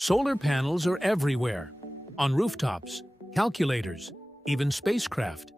Solar panels are everywhere, on rooftops, calculators, even spacecraft.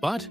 But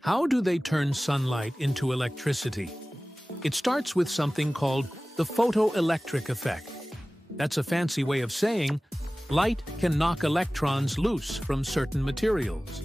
how do they turn sunlight into electricity? It starts with something called the photoelectric effect. That's a fancy way of saying light can knock electrons loose from certain materials.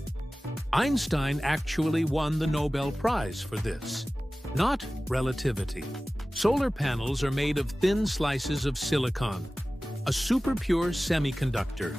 Einstein actually won the Nobel Prize for this. Not relativity. Solar panels are made of thin slices of silicon, a super pure semiconductor.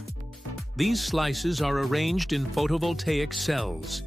These slices are arranged in photovoltaic cells.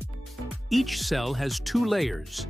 Each cell has two layers.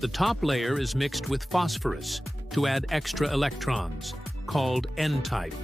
The top layer is mixed with phosphorus to add extra electrons, called N-type.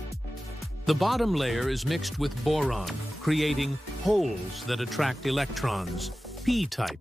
The bottom layer is mixed with boron, creating holes that attract electrons, P-type.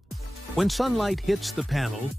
When sunlight hits the panel,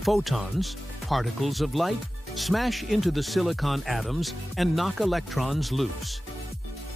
photons, particles of light, smash into the silicon atoms and knock electrons loose.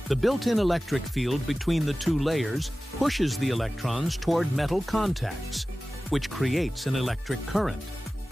The built-in electric field between the two layers pushes the electrons toward metal contacts, which creates an electric current.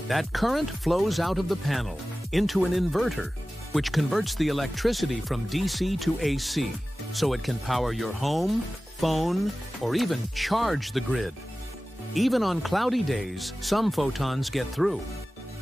That current flows out of the panel into an inverter, which converts the electricity from DC to AC, so it can power your home, phone, or even charge the grid. Even on cloudy days, some photons get through,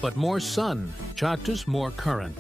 but more sun charges more current.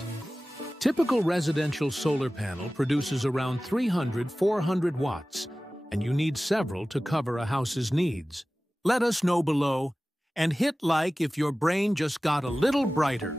Typical residential solar panel produces around 300-400 watts, and you need several to cover a house's needs. Let us know below, and hit like if your brain just got a little brighter.